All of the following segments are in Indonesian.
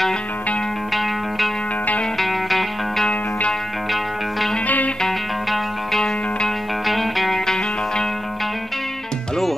Halo,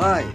hai.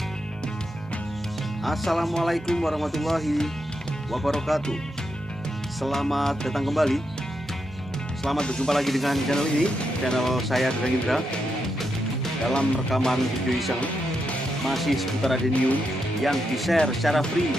Assalamualaikum warahmatullahi wabarakatuh. Selamat datang kembali. Selamat berjumpa lagi dengan channel ini, channel saya Derang Indra. Dalam rekaman video iseng masih seputar adenium yang di-share secara free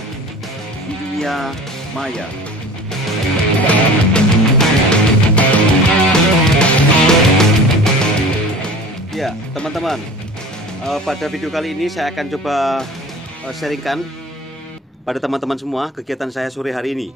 di dunia maya. Teman-teman, uh, pada video kali ini saya akan coba uh, sharingkan pada teman-teman semua kegiatan saya sore hari ini.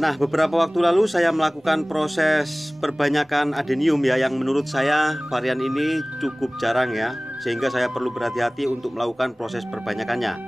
Nah, beberapa waktu lalu saya melakukan proses perbanyakan adenium ya yang menurut saya varian ini cukup jarang ya, sehingga saya perlu berhati-hati untuk melakukan proses perbanyakannya.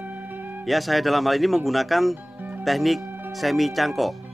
Ya, saya dalam hal ini menggunakan teknik semi cangkok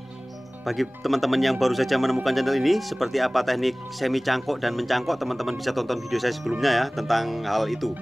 bagi teman-teman yang baru saja menemukan channel ini seperti apa teknik semi cangkok dan mencangkok teman-teman bisa tonton video saya sebelumnya ya tentang hal itu.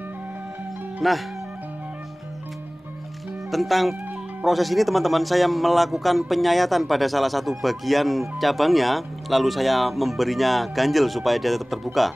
Nah tentang proses ini teman-teman saya melakukan penyayatan pada salah satu bagian cabangnya lalu saya memberinya ganjel supaya dia tetap terbuka.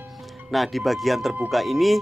Nah di bagian terbuka ini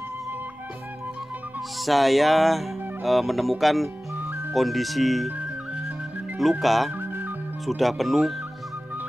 saya e, menemukan kondisi luka sudah penuh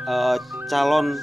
uh, calon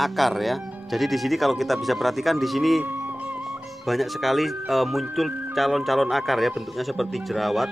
akar ya. Jadi di sini kalau kita bisa perhatikan di sini banyak sekali uh, muncul calon-calon akar ya bentuknya seperti jerawat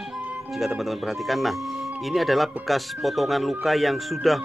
jika teman-teman perhatikan. Nah ini adalah bekas potongan luka yang sudah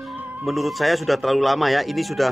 menurut saya sudah terlalu lama ya. Ini sudah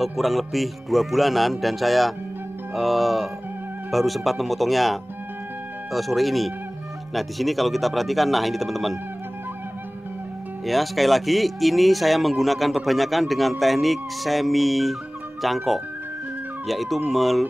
uh, kurang lebih dua bulanan dan saya uh, baru sempat memotongnya uh, sore ini. Nah di sini kalau kita perhatikan, nah ini teman-teman Ya, sekali lagi ini saya menggunakan perbanyakan dengan teknik semi cangkok yaitu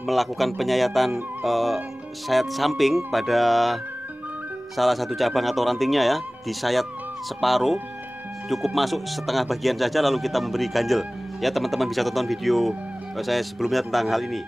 melakukan penyayatan uh, sayat samping pada salah satu cabang atau rantingnya ya disayat separuh cukup masuk setengah bagian saja lalu kita memberi ganjel. Ya teman-teman bisa tonton video eh, saya sebelumnya tentang hal ini.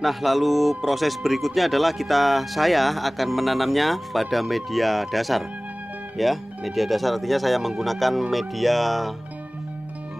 Nah lalu proses berikutnya adalah kita saya akan menanamnya pada media dasar ya media dasar artinya saya menggunakan media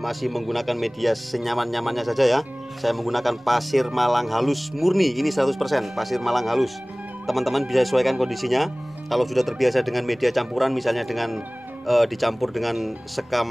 masih menggunakan media senyaman-nyamannya saja ya. Saya menggunakan pasir malang halus murni ini 100% pasir malang halus. Teman-teman bisa sesuaikan kondisinya. Kalau sudah terbiasa dengan media campuran misalnya dengan e, dicampur dengan sekam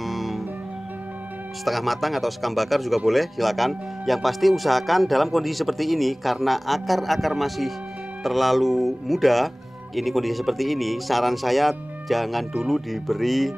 setengah matang atau sekam bakar juga boleh silakan. Yang pasti usahakan dalam kondisi seperti ini karena akar-akar masih terlalu muda ini kondisi seperti ini saran saya jangan dulu diberi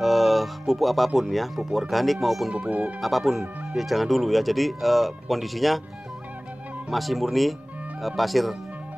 uh, pupuk apa pun ya pupuk organik maupun pupuk apa pun. Ya jangan dulu ya. Jadi uh, kondisinya masih murni uh, pasir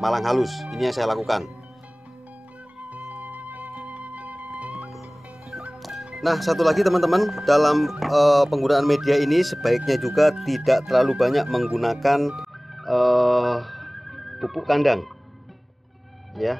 malang halus. Ini yang saya lakukan. Nah satu lagi teman-teman. Dalam uh, penggunaan media ini sebaiknya juga tidak terlalu banyak menggunakan uh, pupuk kandang. Ya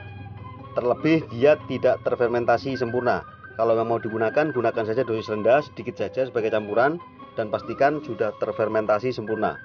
terlebih dia tidak terfermentasi sempurna. Kalau yang mau digunakan gunakan saja dosis rendah sedikit saja sebagai campuran dan pastikan sudah terfermentasi sempurna.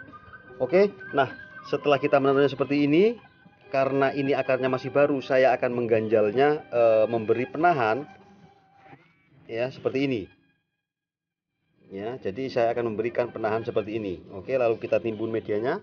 Oke nah setelah kita menanamnya seperti ini karena ini akarnya masih baru saya akan mengganjalnya e, memberi penahan ya seperti ini. Ya jadi saya akan memberikan penahan seperti ini. Oke lalu kita timbun medianya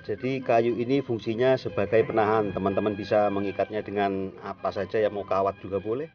jadi kayu ini fungsinya sebagai penahan. Teman-teman bisa mengikatnya dengan apa saja ya mau kawat juga boleh.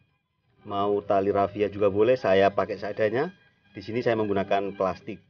Mau tali rafia juga boleh saya pakai seadanya. Di sini saya menggunakan plastik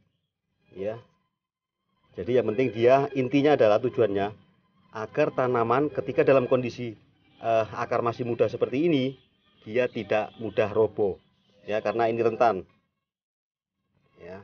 ya. Jadi yang penting dia intinya adalah tujuannya agar tanaman ketika dalam kondisi uh, akar masih muda seperti ini dia tidak mudah roboh ya karena ini rentan. Ya.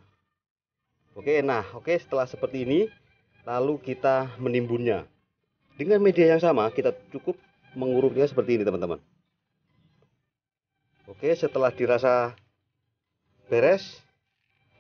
Oke nah oke setelah seperti ini lalu kita menimbunnya. Dengan media yang sama kita cukup mengurutnya seperti ini teman-teman. Oke setelah dirasa beres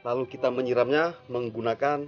lalu kita menyiramnya menggunakan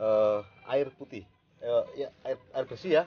uh, air putih. Uh, ya air, air bersih ya.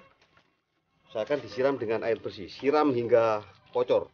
Saya akan disiram dengan air bersih. Siram hingga kocor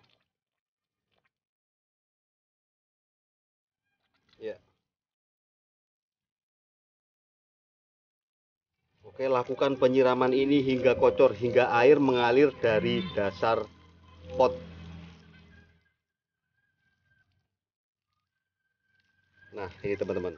Oke, lakukan penyiraman ini hingga kocor, hingga air mengalir dari dasar pot. Nah, ini teman-teman.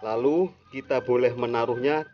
Lalu kita boleh menaruhnya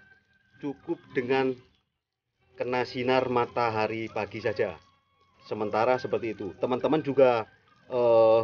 cukup dengan kena sinar matahari pagi saja. Sementara seperti itu. Teman-teman juga eh,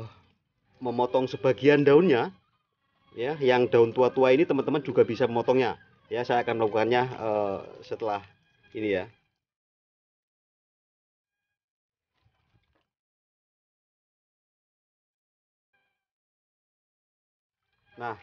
memotong sebagian daunnya ya, yang daun tua-tua ini teman-teman juga bisa memotongnya ya saya akan melakukannya uh, setelah ini ya. Nah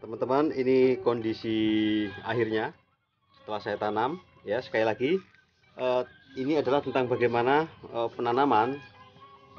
teman-teman ini kondisi akhirnya setelah saya tanam. Ya sekali lagi uh, ini adalah tentang bagaimana uh, penanaman.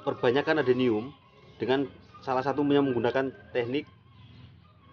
Perbanyakan adenium dengan salah satunya menggunakan teknik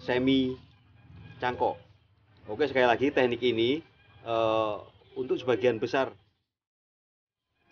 semi cangkok Oke sekali lagi teknik ini uh, untuk sebagian besar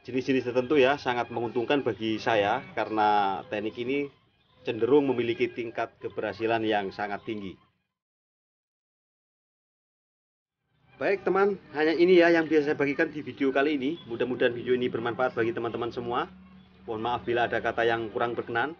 jenis-jenis tertentu ya sangat menguntungkan bagi saya karena teknik ini cenderung memiliki tingkat keberhasilan yang sangat tinggi. Baik teman, hanya ini ya yang biasa saya bagikan di video kali ini. Mudah-mudahan video ini bermanfaat bagi teman-teman semua. Mohon maaf bila ada kata yang kurang berkenan.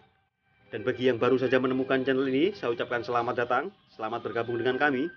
Dan bagi yang baru saja menemukan channel ini, saya ucapkan selamat datang, selamat bergabung dengan kami.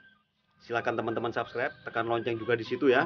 Silakan teman-teman subscribe, tekan lonceng juga di situ ya.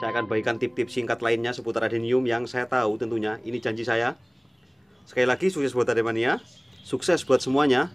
Saya akan bagikan tip-tip singkat lainnya seputar adenium yang saya tahu tentunya. Ini janji saya. Sekali lagi sukses buat Ademania. Sukses buat semuanya.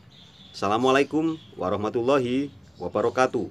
Assalamualaikum warahmatullahi wabarakatuh.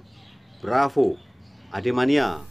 Bravo. Ademania.